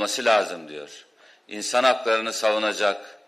olması lazım diyor. İnsan haklarını savunacak,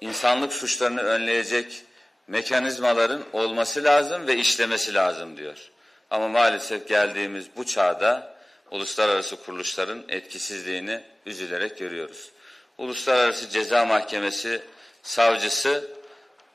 insanlık suçlarını önleyecek mekanizmaların olması lazım ve işlemesi lazım diyor. Ama maalesef geldiğimiz bu çağda uluslararası kuruluşların etkisizliğini üzülerek görüyoruz. Uluslararası Ceza Mahkemesi savcısı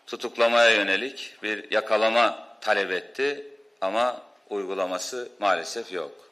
tutuklamaya yönelik bir yakalama talep etti ama uygulaması maalesef yok.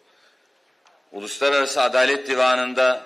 Uluslararası Adalet Divanı'nda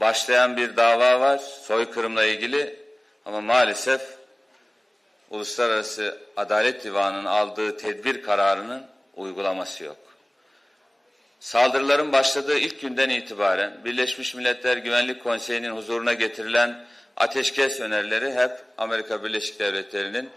başlayan bir dava var soykırımla ilgili ama maalesef Uluslararası Adalet Divanı'nın aldığı tedbir kararının uygulaması yok. Saldırıların başladığı ilk günden itibaren Birleşmiş Milletler Güvenlik Konseyi'nin huzuruna getirilen ateşkes önerileri hep Amerika Birleşik Devletleri'nin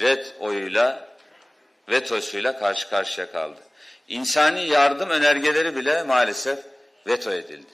red oyuyla, vetosuyla karşı karşıya kaldı. İnsani yardım önergeleri bile maalesef veto edildi.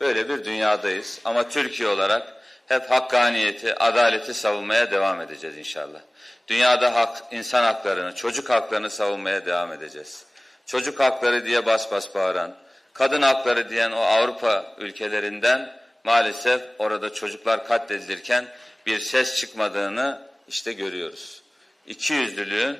Böyle bir dünyadayız ama Türkiye olarak hep hakkaniyeti, adaleti savunmaya devam edeceğiz inşallah. Dünyada hak, insan haklarını, çocuk haklarını savunmaya devam edeceğiz. Çocuk hakları diye bas bas bağıran, kadın hakları diyen o Avrupa ülkelerinden maalesef orada çocuklar katledilirken bir ses çıkmadığını işte görüyoruz. İki yüzlülüğün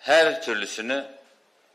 her türlüsünü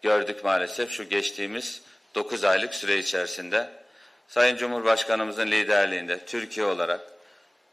gördük maalesef şu geçtiğimiz 9 aylık süre içerisinde. Sayın Cumhurbaşkanımızın liderliğinde Türkiye olarak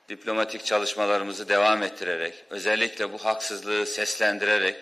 diplomatik çalışmalarımızı devam ettirerek, özellikle bu haksızlığı seslendirerek,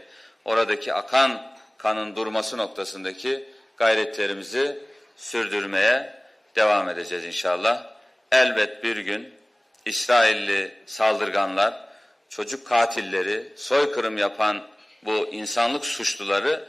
oradaki akan kanın durması noktasındaki gayretlerimizi sürdürmeye devam edeceğiz inşallah. Elbet bir gün İsrailli saldırganlar, çocuk katilleri, soykırım yapan bu insanlık suçluları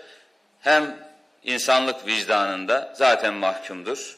hem insanlık vicdanında zaten mahkumdur,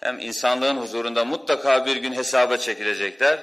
hem insanlığın huzurunda mutlaka bir gün hesaba çekilecekler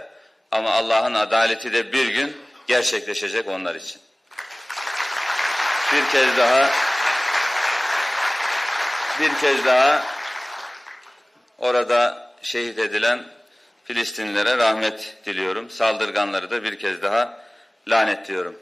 ama Allah'ın adaleti de bir gün gerçekleşecek onlar için. Bir kez daha bir kez daha orada şehit edilen Filistinlilere rahmet diliyorum. Saldırganları da bir kez daha lanetliyorum.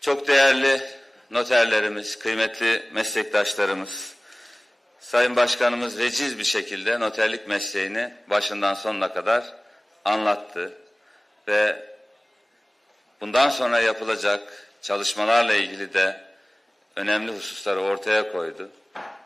Çok değerli noterlerimiz, kıymetli meslektaşlarımız, Sayın Başkanımız veciz bir şekilde noterlik mesleğini başından sonuna kadar anlattı ve bundan sonra yapılacak çalışmalarla ilgili de önemli hususları ortaya koydu.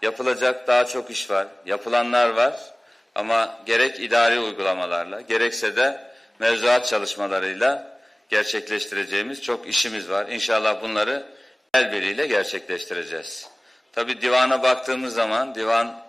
Yapılacak daha çok iş var, yapılanlar var ama gerek idari uygulamalarla gerekse de mevzuat çalışmalarıyla gerçekleştireceğimiz çok işimiz var. İnşallah bunları el birliğiyle gerçekleştireceğiz. Tabi divana baktığımız zaman divan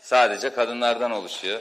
sadece kadınlardan oluşuyor.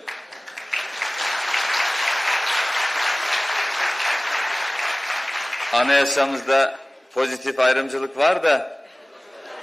Anayasamızda pozitif ayrımcılık var da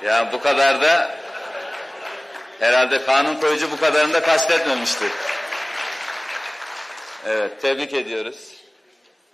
yani bu kadar da herhalde kanun koyucu bu kadarını da kastetmemiştir. Evet, tebrik ediyoruz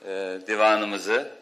e, divanımızı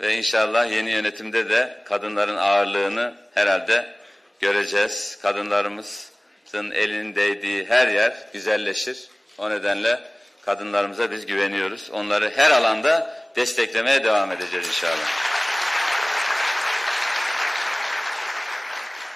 ve inşallah yeni yönetimde de kadınların ağırlığını herhalde göreceğiz. Kadınlarımızın elinin değdiği her yer güzelleşir. O nedenle kadınlarımıza biz güveniyoruz. Onları her alanda desteklemeye devam edeceğiz inşallah.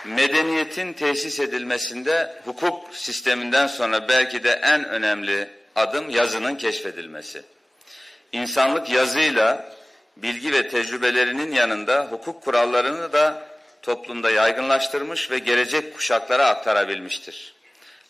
Medeniyetin tesis edilmesinde hukuk sisteminden sonra belki de en önemli adım yazının keşfedilmesi. İnsanlık yazıyla bilgi ve tecrübelerinin yanında hukuk kurallarını da toplumda yaygınlaştırmış ve gelecek kuşaklara aktarabilmiştir.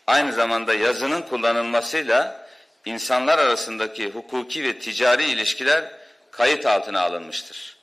Aynı zamanda yazının kullanılmasıyla insanlar arasındaki hukuki ve ticari ilişkiler kayıt altına alınmıştır.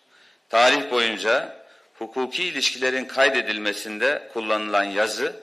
Tarih boyunca hukuki ilişkilerin kaydedilmesinde kullanılan yazı,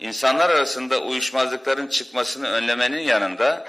insanlar arasında uyuşmazlıkların çıkmasını önlemenin yanında,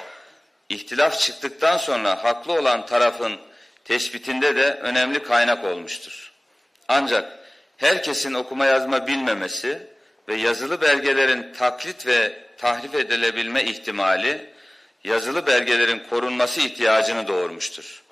ihtilaf çıktıktan sonra haklı olan tarafın tespitinde de önemli kaynak olmuştur. Ancak herkesin okuma yazma bilmemesi ve yazılı belgelerin taklit ve tahrif edilebilme ihtimali, yazılı belgelerin korunması ihtiyacını doğurmuştur.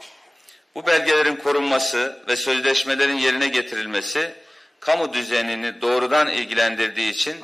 Bu belgelerin korunması ve sözleşmelerin yerine getirilmesi kamu düzenini doğrudan ilgilendirdiği için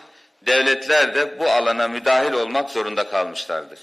devletler de bu alana müdahil olmak zorunda kalmışlardır.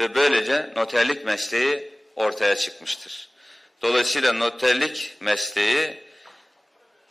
Ve böylece noterlik mesleği ortaya çıkmıştır. Dolayısıyla noterlik mesleği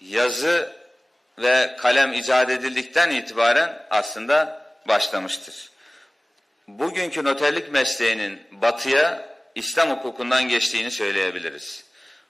yazı ve kalem icat edildikten itibaren aslında başlamıştır. bugünkü noterlik mesleğinin batıya İslam hukukundan geçtiğini söyleyebiliriz.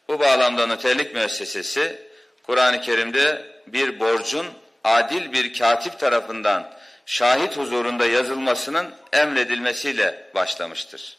Bu bağlamda noterlik müessesesi Kur'an-ı Kerim'de bir borcun adil bir katip tarafından şahit huzurunda yazılmasının emredilmesiyle başlamıştır.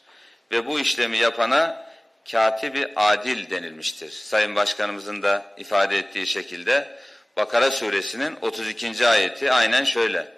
Ve bu işlemi yapana katibi adil denilmiştir. Sayın Başkanımızın da ifade ettiği şekilde Bakara suresinin 32. ayeti aynen şöyle.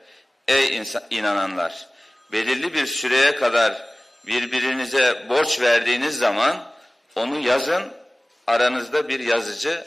Ey inananlar! Belirli bir süreye kadar birbirinize borç verdiğiniz zaman onu yazın, aranızda bir yazıcı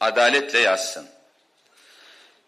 adaletle yazsın.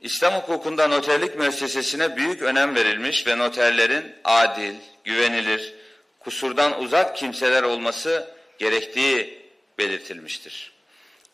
İslam hukukunda noterlik müessesesine büyük önem verilmiş ve noterlerin adil, güvenilir, kusurdan uzak kimseler olması gerektiği belirtilmiştir.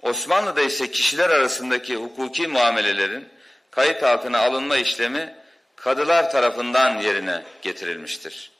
Osmanlı'da ise kişiler arasındaki hukuki muamelelerin kayıt altına alınma işlemi kadılar tarafından yerine getirilmiştir.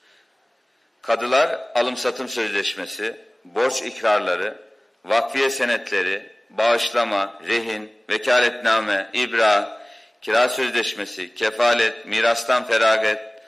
Kadılar alım-satım sözleşmesi, borç ikrarları, vakfiye senetleri, bağışlama, rehin, vekaletname, ibra, kira sözleşmesi, kefalet, mirastan feragat,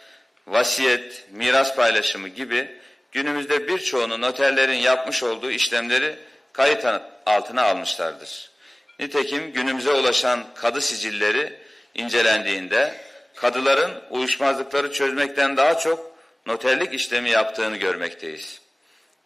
vasiyet, miras paylaşımı gibi günümüzde birçoğunu noterlerin yapmış olduğu işlemleri kayıt altına almışlardır. Nitekim günümüze ulaşan kadı sicilleri incelendiğinde kadıların uyuşmazlıkları çözmekten daha çok noterlik işlemi yaptığını görmekteyiz.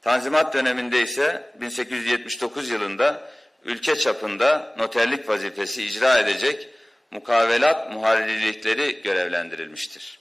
Tanzimat döneminde ise 1879 yılında ülke çapında noterlik vazifesi icra edecek mukavelat muharrirlikleri görevlendirilmiştir.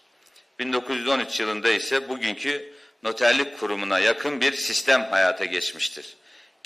1913 yılında ise bugünkü noterlik kurumuna yakın bir sistem hayata geçmiştir.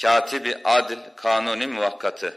Katibi Adil Kanuni Muvakkatı.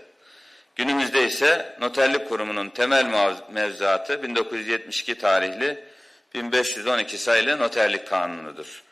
Günümüzde ise noterlik kurumunun temel mevzuatı 1972 tarihli 1512 sayılı noterlik kanunudur.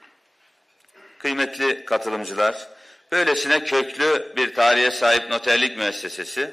Kıymetli katılımcılar, böylesine köklü bir tarihe sahip noterlik müessesesi,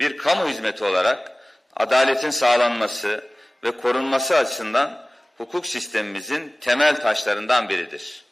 bir kamu hizmeti olarak adaletin sağlanması ve korunması açısından hukuk sistemimizin temel taşlarından biridir.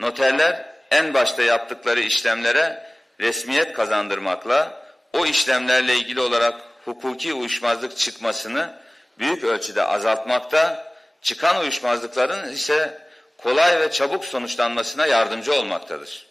Noterler en başta yaptıkları işlemlere resmiyet kazandırmakla o işlemlerle ilgili olarak hukuki uyuşmazlık çıkmasını büyük ölçüde azaltmakta, çıkan uyuşmazlıkların ise kolay ve çabuk sonuçlanmasına yardımcı olmaktadır.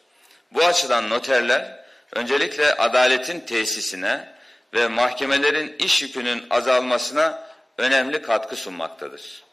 Bu açıdan noterler öncelikle adaletin tesisine ve mahkemelerin iş yükünün azalmasına önemli katkı sunmaktadır.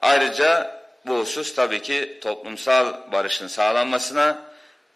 Ayrıca bu husus tabii ki toplumsal barışın sağlanmasına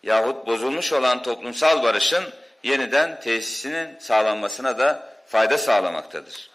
yahut bozulmuş olan toplumsal barışın yeniden tesisinin sağlanmasına da fayda sağlamaktadır.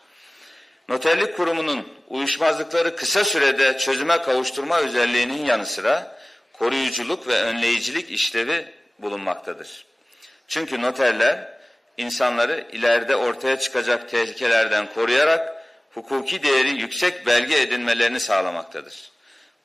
Noterlik kurumunun uyuşmazlıkları kısa sürede çözüme kavuşturma özelliğinin yanı sıra koruyuculuk ve önleyicilik işlevi bulunmaktadır. Çünkü noterler insanları ileride ortaya çıkacak tehlikelerden koruyarak hukuki değeri yüksek belge edinmelerini sağlamaktadır.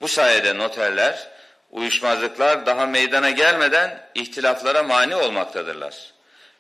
Bu sayede noterler uyuşmazlıklar daha meydana gelmeden ihtilaflara mani olmaktadırlar.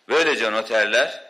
Böylece noterler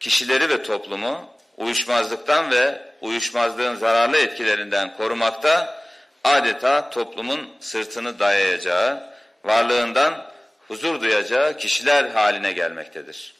kişileri ve toplumu uyuşmazlıktan ve uyuşmazlığın zararlı etkilerinden korumakta adeta toplumun sırtını dayayacağı, varlığından huzur duyacağı kişiler haline gelmektedir.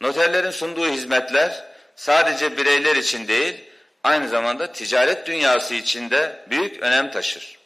Noterlerin sunduğu hizmetler sadece bireyler için değil, aynı zamanda ticaret dünyası için de büyük önem taşır.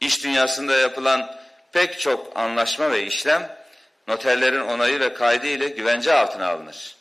İş dünyasında yapılan pek çok anlaşma ve işlem noterlerin onayı ve kaydı ile güvence altına alınır.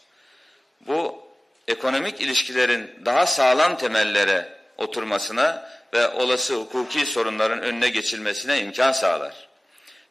Bu ekonomik ilişkilerin daha sağlam temellere oturmasına ve olası hukuki sorunların önüne geçilmesine imkan sağlar.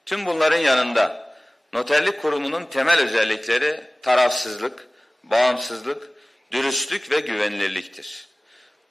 Tüm bunların yanında noterlik kurumunun temel özellikleri tarafsızlık, bağımsızlık, dürüstlük ve güvenilirliktir.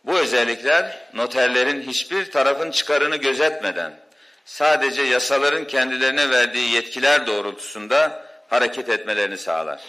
Bu özellikler noterlerin hiçbir tarafın çıkarını gözetmeden sadece yasaların kendilerine verdiği yetkiler doğrultusunda hareket etmelerini sağlar.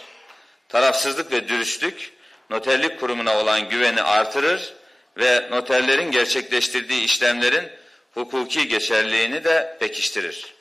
Tarafsızlık ve dürüstlük noterlik kurumuna olan güveni artırır ve noterlerin gerçekleştirdiği işlemlerin hukuki geçerliğini de pekiştirir.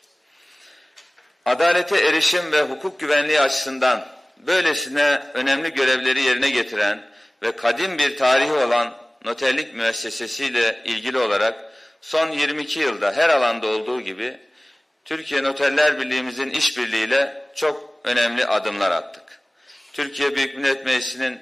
Adalete erişim ve hukuk güvenliği açısından böylesine önemli görevleri yerine getiren ve kadim bir tarihi olan noterlik müessesesiyle ilgili olarak son 22 yılda her alanda olduğu gibi Türkiye Noterler Birliği'mizin işbirliğiyle çok önemli adımlar attık. Türkiye Büyük Millet Meclisi'nin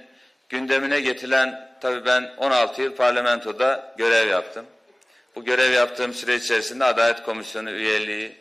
gündemine getirilen, tabii ben 16 yıl parlamentoda görev yaptım. Bu görev yaptığım süre içerisinde Adalet Komisyonu üyeliği,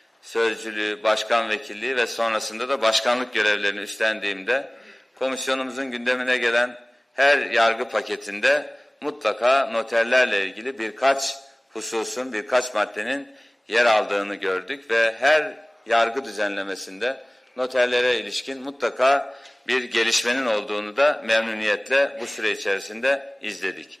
sözcülüğü, başkan vekilliği ve sonrasında da başkanlık görevlerini üstlendiğimde komisyonumuzun gündemine gelen her yargı paketinde mutlaka noterlerle ilgili birkaç hususun, birkaç maddenin yer aldığını gördük ve her yargı düzenlemesinde noterlere ilişkin mutlaka bir gelişmenin olduğunu da memnuniyetle bu süre içerisinde izledik.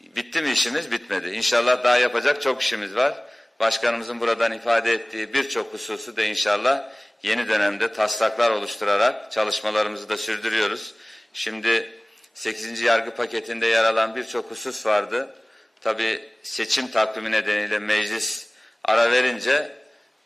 Bitti mi işimiz? Bitmedi. İnşallah daha yapacak çok işimiz var. Başkanımızın buradan ifade ettiği birçok hususu da inşallah yeni dönemde taslaklar oluşturarak çalışmalarımızı da sürdürüyoruz. Şimdi 8. yargı paketinde yer alan birçok husus vardı. Tabi seçim takvimi nedeniyle meclis ara verince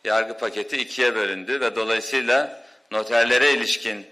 yargı paketi ikiye bölündü ve dolayısıyla noterlere ilişkin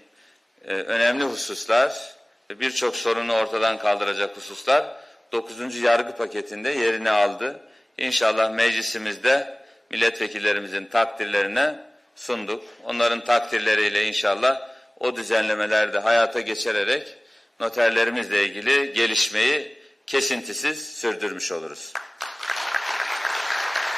e, önemli hususlar ve birçok sorunu ortadan kaldıracak hususlar 9. yargı paketinde yerini aldı. İnşallah meclisimizde milletvekillerimizin takdirlerine sunduk. Onların takdirleriyle inşallah o düzenlemelerde hayata geçirerek noterlerimizle ilgili gelişmeyi kesintisiz sürdürmüş oluruz.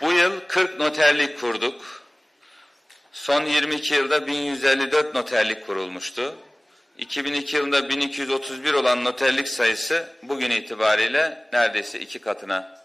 Bu yıl 40 noterlik kurduk. Son 22 yılda 1154 noterlik kurulmuştu. 2002 yılında 1231 olan noterlik sayısı bugün itibariyle neredeyse iki katına,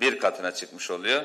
bir katına çıkmış oluyor.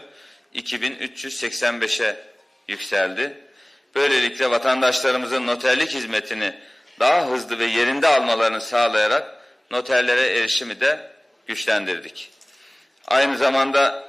2385'e yükseldi. Böylelikle vatandaşlarımızın noterlik hizmetini daha hızlı ve yerinde almalarını sağlayarak noterlere erişimi de güçlendirdik. Aynı zamanda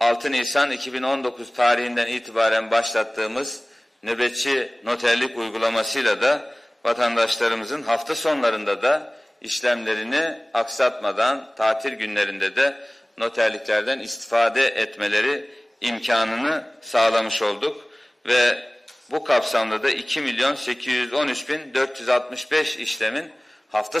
6 Nisan 2019 tarihinden itibaren başlattığımız nöbetçi noterlik uygulamasıyla da vatandaşlarımızın hafta sonlarında da işlemlerini aksatmadan tatil günlerinde de noterliklerden istifade etmeleri imkanını sağlamış olduk ve bu kapsamda da 2 milyon 813 bin 465 işlemin hafta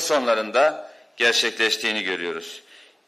sonlarında gerçekleştiğini görüyoruz.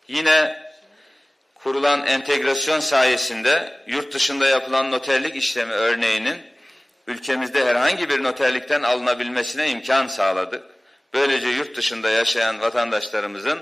Yine kurulan entegrasyon sayesinde yurt dışında yapılan noterlik işlemi örneğinin ülkemizde herhangi bir noterlikten alınabilmesine imkan sağladık. Böylece yurt dışında yaşayan vatandaşlarımızın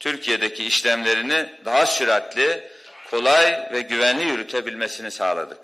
Türkiye'deki işlemlerini daha süratli, kolay ve güvenli yürütebilmesini sağladık.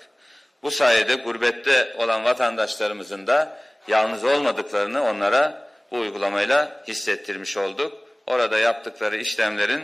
Bu sayede gurbette olan vatandaşlarımızın da yalnız olmadıklarını onlara bu uygulamayla hissettirmiş olduk. Orada yaptıkları işlemlerin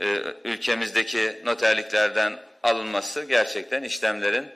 e, ülkemizdeki noterliklerden alınması gerçekten işlemlerin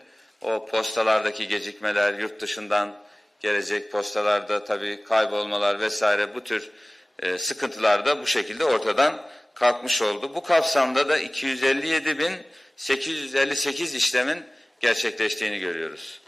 o postalardaki gecikmeler, yurt dışından gelecek postalarda tabii kaybolmalar vesaire bu tür e, sıkıntılar da bu şekilde ortadan kalkmış oldu. Bu kapsamda da 257.858 işlemin gerçekleştiğini görüyoruz.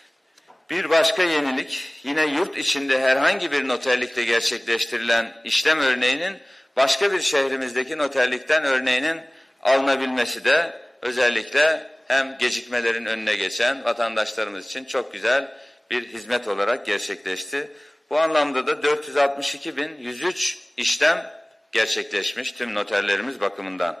Bir başka yenilik yine yurt içinde herhangi bir noterlikle gerçekleştirilen işlem örneğinin başka bir şehrimizdeki noterlikten örneğinin alınabilmesi de özellikle hem gecikmelerin önüne geçen vatandaşlarımız için çok güzel bir hizmet olarak gerçekleşti. Bu anlamda da 462.103 işlem gerçekleşmiş tüm noterlerimiz bakımından.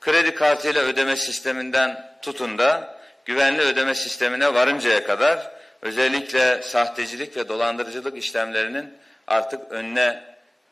Kredi kartıyla ödeme sisteminden tutun da güvenli ödeme sistemine varıncaya kadar özellikle sahtecilik ve dolandırıcılık işlemlerinin artık önüne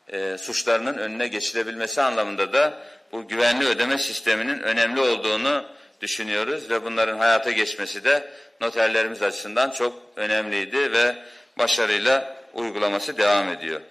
e, suçlarının önüne geçilebilmesi anlamında da bu güvenli ödeme sisteminin önemli olduğunu düşünüyoruz ve bunların hayata geçmesi de noterlerimiz açısından çok önemliydi ve başarıyla uygulaması devam ediyor.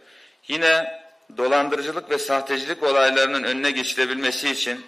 Yine dolandırıcılık ve sahtecilik olaylarının önüne geçilebilmesi için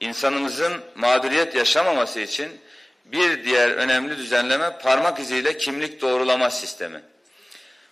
insanımızın mağduriyet yaşamaması için bir diğer önemli düzenleme parmak iziyle kimlik doğrulama sistemi.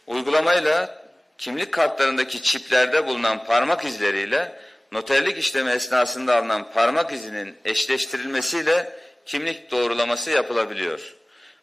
Uygulamayla kimlik kartlarındaki çiplerde bulunan parmak izleriyle noterlik işlemi esnasında alınan parmak izinin eşleştirilmesiyle kimlik doğrulaması yapılabiliyor.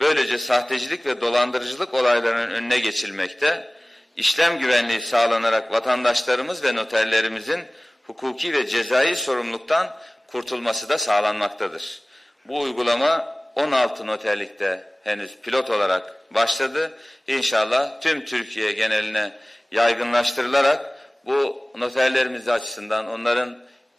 Böylece sahtecilik ve dolandırıcılık olaylarının önüne geçilmekte, işlem güvenliği sağlanarak vatandaşlarımız ve noterlerimizin hukuki ve cezai sorumluluktan kurtulması da sağlanmaktadır. Bu uygulama 16 noterlikte henüz pilot olarak başladı. İnşallah tüm Türkiye geneline yaygınlaştırılarak bu noterlerimiz açısından onların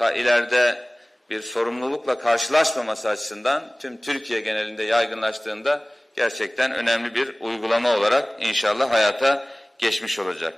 ileride bir sorumlulukla karşılaşmaması açısından tüm Türkiye genelinde yaygınlaştığında gerçekten önemli bir uygulama olarak inşallah hayata geçmiş olacak.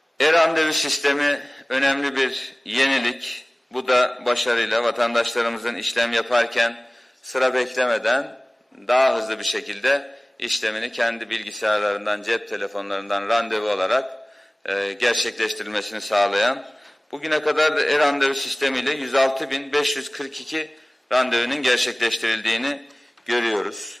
E-randevu sistemi önemli bir yenilik. Bu da başarıyla vatandaşlarımızın işlem yaparken sıra beklemeden daha hızlı bir şekilde işlemini kendi bilgisayarlarından, cep telefonlarından randevu olarak e, gerçekleştirilmesini sağlayan, bugüne kadar da e-randevu sistemiyle 106.542 randevunun gerçekleştirildiğini görüyoruz.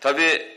Tabii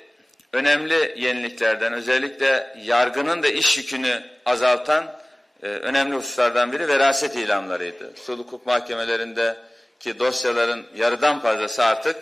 önemli yeniliklerden özellikle yargının da iş yükünü azaltan e, önemli hususlardan biri veraset ilamlarıydı. Sulh hukuk mahkemelerindeki dosyaların yarıdan fazlası artık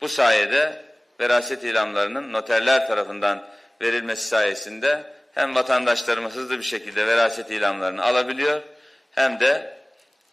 bu sayede veraset ilamlarının noterler tarafından verilmesi sayesinde hem vatandaşlarımız hızlı bir şekilde veraset ilamlarını alabiliyor hem de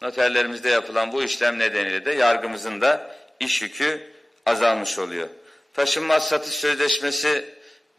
noterlerimizde yapılan bu işlem nedeniyle de yargımızın da iş yükü azalmış oluyor. Taşınmaz satış sözleşmesi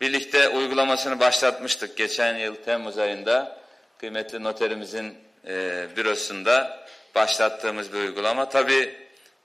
birlikte uygulamasını başlatmıştık geçen yıl Temmuz ayında kıymetli noterimizin e, bürosunda başlattığımız bir uygulama. Tabi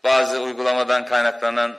bazı uygulamadan kaynaklanan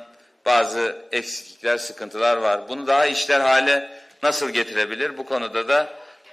bazı eksiklikler, sıkıntılar var. Bunu daha işler hale nasıl getirebilir? Bu konuda da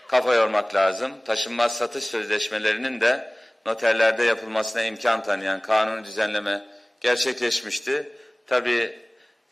kafa yormak lazım. Taşınmaz satış sözleşmelerinin de noterlerde yapılmasına imkan tanıyan kanuni düzenleme gerçekleşmişti. Tabi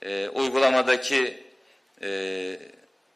e, uygulamadaki e,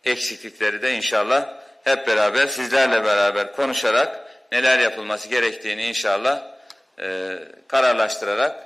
eksiklikleri de inşallah hep beraber sizlerle beraber konuşarak neler yapılması gerektiğini inşallah e, kararlaştırarak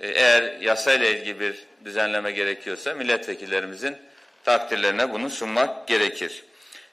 e, eğer yasayla ilgili bir düzenleme gerekiyorsa milletvekillerimizin takdirlerine bunu sunmak gerekir.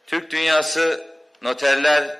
Türk Dünyası Noterler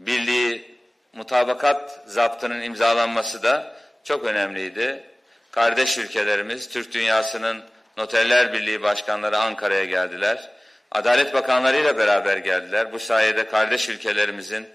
Birliği mutabakat zaptının imzalanması da çok önemliydi. Kardeş ülkelerimiz Türk Dünyası'nın Noterler Birliği başkanları Ankara'ya geldiler. Adalet Bakanlarıyla beraber geldiler. Bu sayede kardeş ülkelerimizin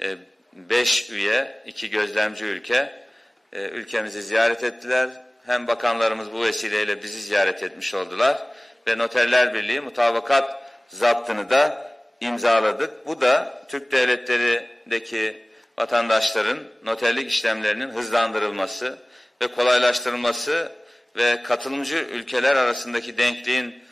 e, beş üye, iki gözlemci ülke e, ülkemizi ziyaret ettiler. Hem bakanlarımız bu vesileyle bizi ziyaret etmiş oldular ve Noterler Birliği mutabakat zaptını da imzaladık. Bu da Türk devletlerindeki vatandaşların noterlik işlemlerinin hızlandırılması ve kolaylaştırılması ve katılımcı ülkeler arasındaki denkliğin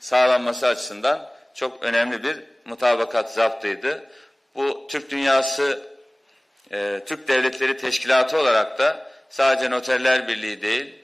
sağlanması açısından çok önemli bir mutabakat zaptıydı. Bu Türk Dünyası, e, Türk Devletleri Teşkilatı olarak da sadece Noterler Birliği değil,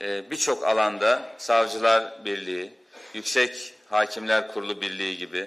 e, birçok alanda Savcılar Birliği, Yüksek Hakimler Kurulu Birliği gibi,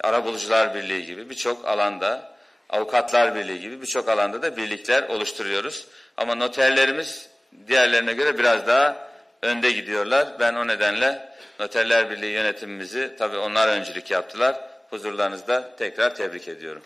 Arabulucular Birliği gibi birçok alanda, Avukatlar Birliği gibi birçok alanda da birlikler oluşturuyoruz. Ama noterlerimiz diğerlerine göre biraz daha önde gidiyorlar. Ben o nedenle Noterler Birliği yönetimimizi tabii onlar öncülük yaptılar. Huzurlarınızda tekrar tebrik ediyorum.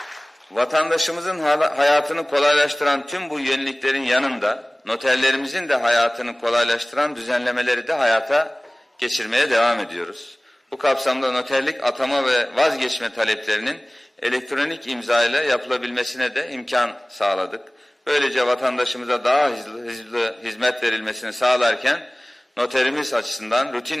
Vatandaşımızın hayatını kolaylaştıran tüm bu yeniliklerin yanında noterlerimizin de hayatını kolaylaştıran düzenlemeleri de hayata geçirmeye devam ediyoruz. Bu kapsamda noterlik atama ve vazgeçme taleplerinin elektronik imza ile yapılabilmesine de imkan sağladık. Böylece vatandaşımıza daha hızlı, hızlı hizmet verilmesini sağlarken noterimiz açısından rutin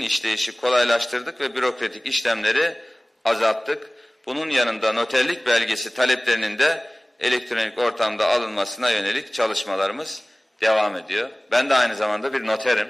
işleyişi kolaylaştırdık ve bürokratik işlemleri azalttık. Bunun yanında noterlik belgesi taleplerinin de elektronik ortamda alınmasına yönelik çalışmalarımız devam ediyor. Ben de aynı zamanda bir noterim.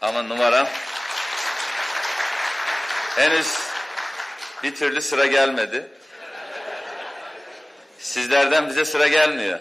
Ama numaram henüz bir türlü sıra gelmedi. Sizlerden bize sıra gelmiyor.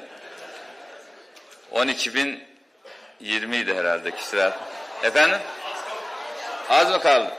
12.020 idi herhalde küsurat. Efendim? Az mı kaldı?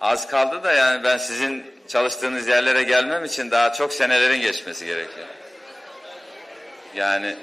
Az kaldı da yani ben sizin çalıştığınız yerlere gelmem için daha çok senelerin geçmesi gerekiyor. Yani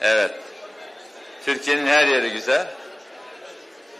evet. Türkiye'nin her yeri güzel.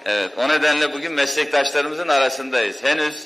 Evet. O nedenle bugün meslektaşlarımızın arasındayız. Henüz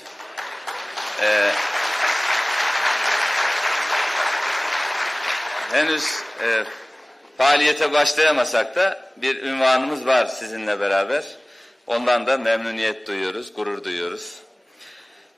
e, henüz e, faaliyete başlayamasak da bir ünvanımız var sizinle beraber. Ondan da memnuniyet duyuyoruz, gurur duyuyoruz.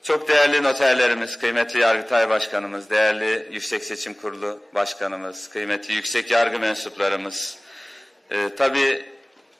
Çok değerli noterlerimiz, kıymetli Yargıtay Başkanımız, değerli Yüksek Seçim Kurulu Başkanımız, kıymetli yüksek yargı mensuplarımız, e, tabii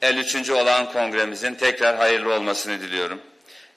53. olan kongremizin tekrar hayırlı olmasını diliyorum.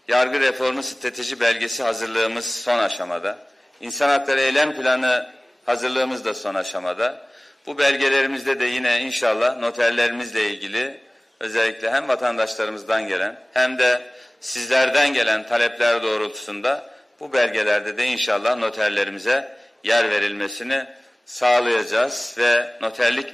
Yargı reformu strateji belgesi hazırlığımız son aşamada. İnsan hakları eylem planı hazırlığımız da son aşamada. Bu belgelerimizde de yine inşallah noterlerimizle ilgili özellikle hem vatandaşlarımızdan gelen hem de sizlerden gelen talepler doğrultusunda bu belgelerde de inşallah noterlerimize yer verilmesini sağlayacağız ve noterlik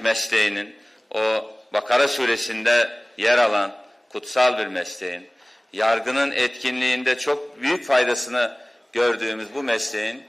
mesleğinin o Bakara suresinde yer alan kutsal bir mesleğin, yargının etkinliğinde çok büyük faydasını gördüğümüz bu mesleğin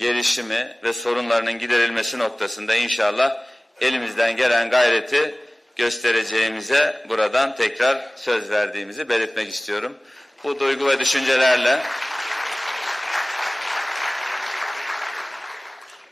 gelişimi ve sorunlarının giderilmesi noktasında inşallah elimizden gelen gayreti göstereceğimize buradan tekrar söz verdiğimizi belirtmek istiyorum. Bu duygu ve düşüncelerle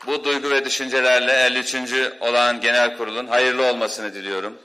bu duygu ve düşüncelerle 53. olağan genel kurulun hayırlı olmasını diliyorum.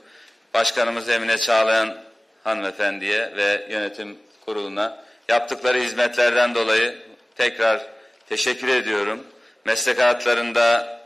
Başkanımız Emine Çağlayan hanımefendiye ve yönetim kuruluna yaptıkları hizmetlerden dolayı tekrar teşekkür ediyorum. Meslek hayatlarında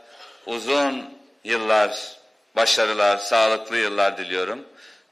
uzun yıllar, başarılar, sağlıklı yıllar diliyorum.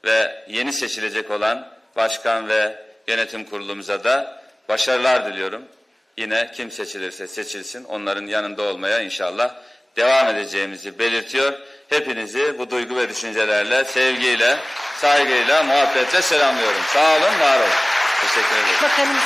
Ve yeni seçilecek olan başkan ve yönetim kurulumuza da başarılar diliyorum. Yine kim seçilirse seçilsin onların yanında olmaya inşallah devam edeceğimizi belirtiyor. Hepinizi bu duygu ve düşüncelerle, sevgiyle, saygıyla, muhabbetle selamlıyorum. Sağ olun, var olun. Teşekkür ederim. Bakanımız,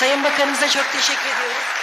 Sayın Bakanımıza çok teşekkür ediyoruz.